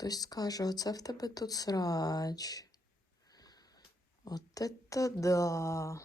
Хтось скаже, оце в тебе тут срач. От це да.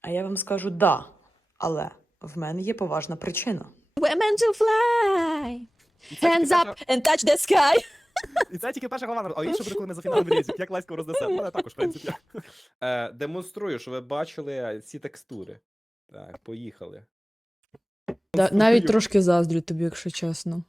А я вам скажу да, але в мене є поважна причина. We're meant to fly. І це, Hands тільки up перша, and touch the sky. і це тільки перша голова. А інше буде, коли ми за фіналом різні. Як ласько рознесе. Мене також, в принципі. Е, демонструю, що ви бачили ці текстури. Так, поїхали. навіть трошки заздрю тобі, якщо чесно.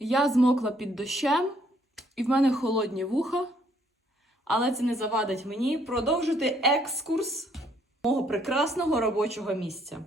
Я змокла під дощем, і в мене холодні вуха, але це не завадить мені продовжити екскурс мого прекрасного робочого місця.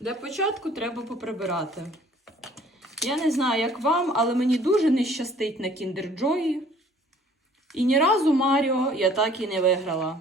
Для початку треба поприбирати. Я не знаю, як вам, але мені дуже не щастить на Kinder Joy. І ні разу Маріо я так і не виграла.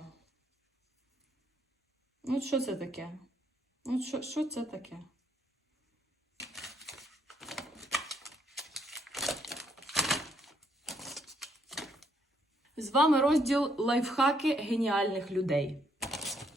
Ну, що це таке? Ну, що, що це таке? З вами розділ лайфхаки геніальних людей.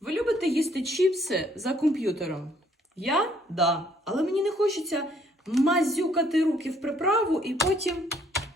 Ви любите їсти чіпси за комп'ютером? Я? Да. Але мені не хочеться мазюкати руки в приправу і потім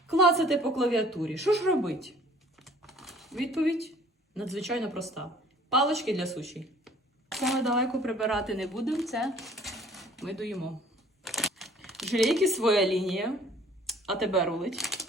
клацати по клавіатурі. Що ж робить? Відповідь надзвичайно проста. Палички для суші. Це ми далеко прибирати не будемо, це ми доїмо. Жилейки своя лінія, а тебе рулить.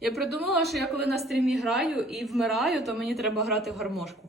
Я придумала, що я коли на стрімі граю і вмираю, то мені треба грати в гармошку.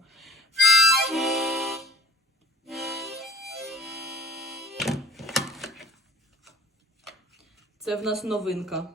Це в нас новинка.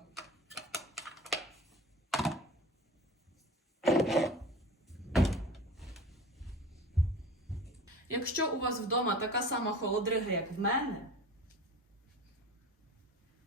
Якщо у вас вдома така сама холодрига, як в мене,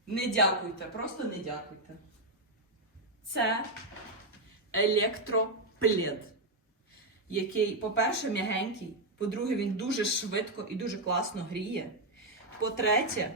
не дякуйте, просто не дякуйте. Це електроплед, який, по-перше, м'ягенький, по-друге, він дуже швидко і дуже класно гріє. По-третє,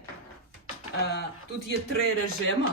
е, тут є три режими.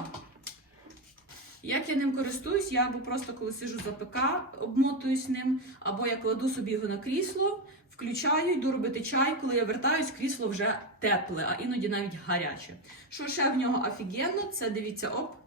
Як я ним користуюсь, я або просто коли сижу за ПК, обмотуюсь ним, або я кладу собі його на крісло, включаю, йду робити чай. Коли я вертаюсь, крісло вже тепле, а іноді навіть гаряче. Що ще в нього офігенно, це дивіться, оп,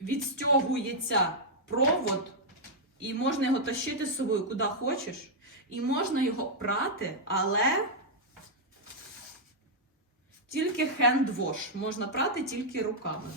відстягується провод, і можна його тащити з собою куди хочеш. І можна його прати, але тільки хендвош. Можна прати тільки руками.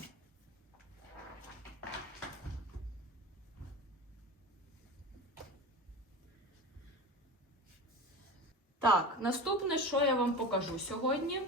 Так, наступне, що я вам покажу сьогодні.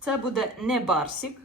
Це буде не барсік.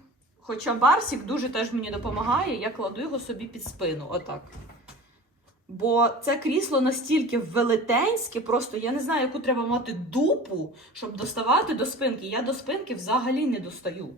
Хоча барсік дуже теж мені допомагає, я кладу його собі під спину. Отак. Бо це крісло настільки велетенське, просто я не знаю, яку треба мати дупу, щоб доставати до спинки. Я до спинки взагалі не достаю.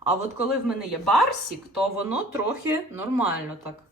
А от коли в мене є барсік, то воно трохи нормально так.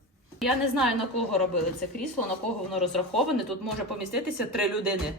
Я не знаю, на кого робили це крісло, на кого воно розраховане. Тут може поміститися три людини.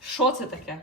Що це таке?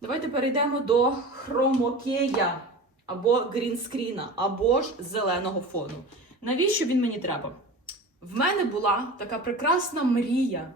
Давайте перейдемо до хромокея або грінскріна, або ж зеленого фону. Навіщо він мені треба? В мене була така прекрасна мрія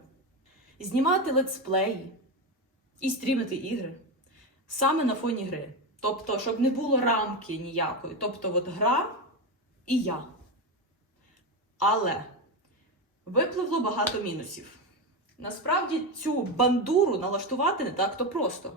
знімати летсплеї і стрімити ігри саме на фоні гри. Тобто, щоб не було рамки ніякої. Тобто, от гра і я. Але випливло багато мінусів. Насправді цю бандуру налаштувати не так то просто.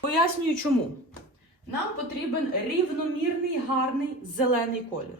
Пояснюю чому. Нам потрібен рівномірний гарний зелений колір.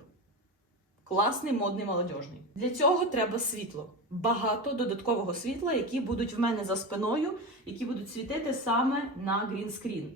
Класний, модний, молодіжний. Для цього треба світло. Багато додаткового світла, які будуть в мене за спиною, які будуть світити саме на грінскрін.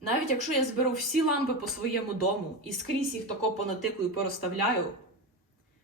Навіть якщо я зберу всі лампи по своєму дому і скрізь їх тако понатикую, порозставляю,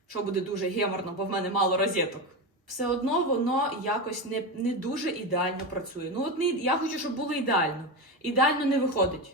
що буде дуже геморно, бо в мене мало розеток. Все одно воно якось не, не дуже ідеально працює. Ну, от не, я хочу, щоб було ідеально. Ідеально не виходить.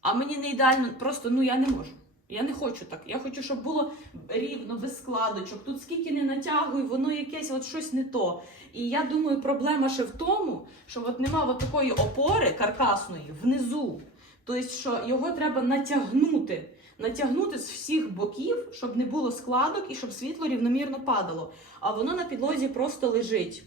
А мені не ідеально, просто ну я не можу. Я не хочу так. Я хочу, щоб було рівно, без складочок. Тут скільки не натягую, воно якесь от щось не то. І я думаю, проблема ще в тому, що от нема от такої опори каркасної внизу. Тобто, що його треба натягнути. Натягнути з всіх боків, щоб не було складок і щоб світло рівномірно падало. А воно на підлозі просто лежить,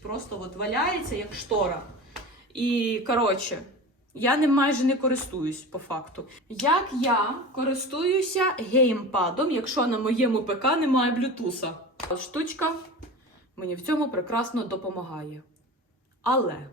просто от валяється як штора. І коротше, я ним майже не користуюсь по факту. Як я користуюся геймпадом, якщо на моєму ПК немає блютуса? Штучка мені в цьому прекрасно допомагає. Але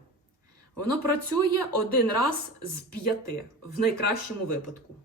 воно працює один раз з п'яти в найкращому випадку.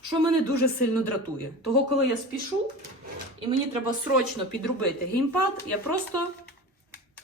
Що мене дуже сильно дратує. Того, коли я спішу, і мені треба срочно підрубити геймпад, я просто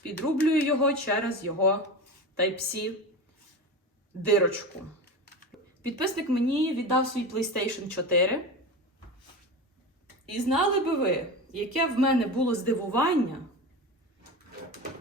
підрублюю його через його Type-C дирочку. Підписник мені віддав свій PlayStation 4. І знали би ви, яке в мене було здивування,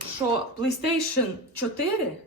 що PlayStation 4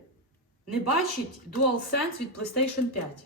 не бачить DualSense від PlayStation 5.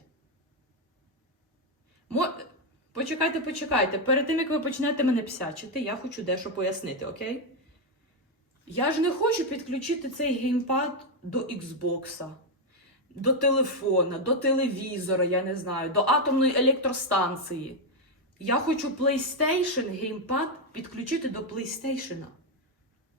Мо... Почекайте, почекайте. Перед тим, як ви почнете мене псячити, я хочу дещо пояснити, окей? Я ж не хочу підключити цей геймпад до Xbox, до телефона, до телевізора, я не знаю, до атомної електростанції. Я хочу PlayStation геймпад підключити до PlayStation.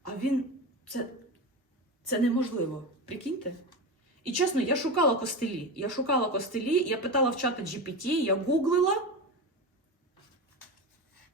А він. Це. Це неможливо. Прикиньте? І чесно, я шукала костелі. Я шукала костелі, я питала в чата GPT, я гуглила.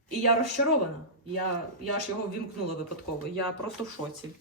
І я розчарована. Я, я ж його вімкнула випадково. Я просто в шоці.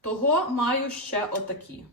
Того маю ще отакі.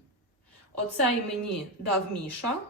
Оцей мені дав Міша,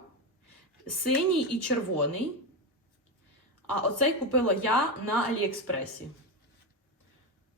синій і червоний. А оцей купила я на Аліекспресі.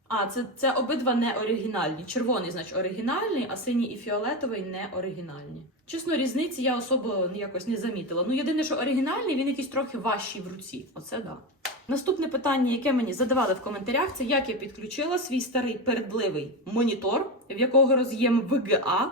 А, це, це обидва не оригінальні. Червоний, значить, оригінальний, а синій і фіолетовий не оригінальні. Чесно, різниці я особо якось не замітила. Ну, єдине, що оригінальний, він якийсь трохи важчий в руці. Оце да. Наступне питання, яке мені задавали в коментарях, це як я підключила свій старий передливий монітор, в якого роз'єм VGA,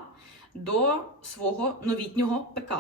до свого новітнього ПК.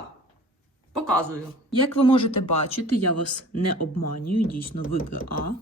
Показую. Як ви можете бачити, я вас не обманюю, дійсно VGA.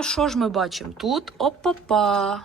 Що ж ми бачимо тут? Опа-па.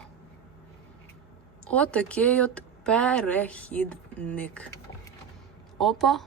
Отакий от перехідник. Опа.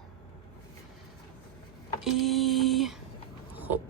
І. Хоп.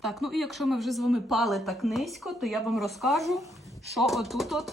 Так, ну і якщо ми вже з вами пали так низько, то я вам розкажу, що отут от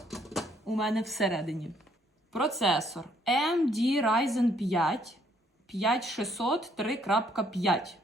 у мене всередині. Процесор AMD Ryzen 5 5600 3.5.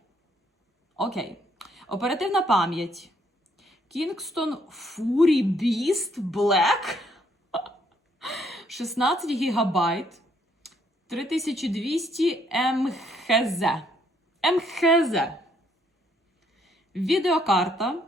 Окей. Оперативна пам'ять. Kingston Fury Beast Black 16 гігабайт. 3200 МХЗ. МХЗ. Відеокарта.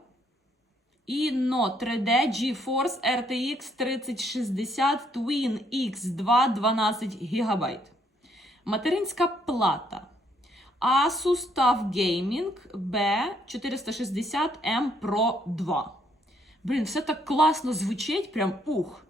Inno 3D GeForce RTX 3060 Twin X2 12 ГБ. Материнська плата. Asus TUF Gaming B460M Pro 2. Блін, все так класно звучить, прям ух.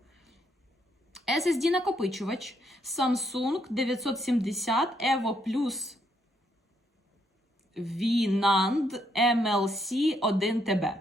SSD накопичувач Samsung 970 Evo Plus VNAND MLC 1 TB.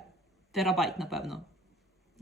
Терабайт, напевно.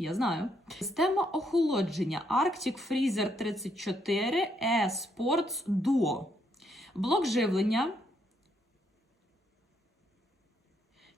Я знаю. Система охолодження Arctic Freezer 34 E-Sports Duo. Блок живлення.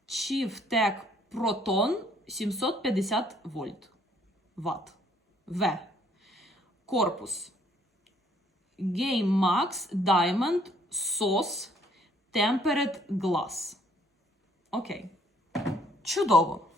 Chieftec Proton 750 вольт. Ватт. В. Корпус. Game Max Diamond SOS Tempered Glass. Окей. Чудово.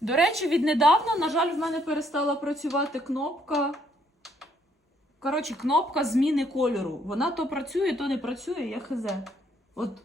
До речі, віднедавна, на жаль, в мене перестала працювати кнопка. Коротше, кнопка зміни кольору. Вона то працює, то не працює, я хз. От.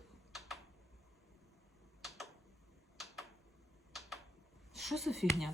Що за фігня?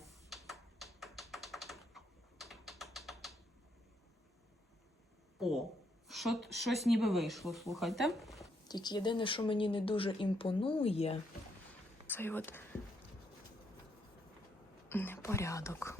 О, що, щось ніби вийшло, слухайте. Тільки єдине, що мені не дуже імпонує, цей от непорядок.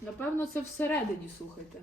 Напевно, це всередині, слухайте.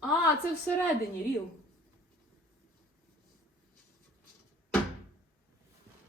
А, це всередині, ріл.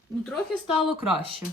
Ну, трохи стало краще,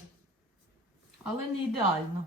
але не ідеально.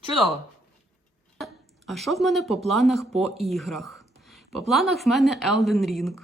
Чудово! А що в мене по планах по іграх? По планах в мене Elden Ring.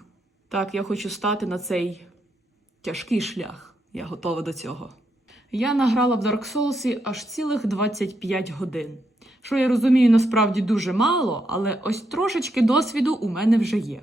Так, я хочу стати на цей тяжкий шлях. Я готова до цього. Я награла в Dark Souls аж цілих 25 годин. Що я розумію, насправді дуже мало, але ось трошечки досвіду у мене вже є.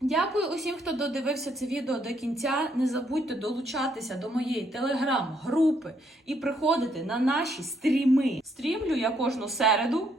Дякую усім, хто додивився це відео до кінця. Не забудьте долучатися до моєї телеграм-групи і приходити на наші стріми. Стрімлю я кожну середу,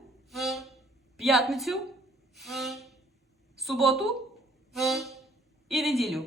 п'ятницю, суботу і неділю.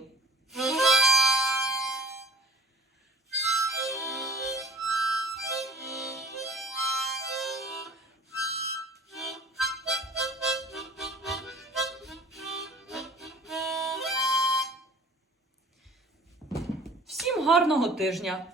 Гарного тижня!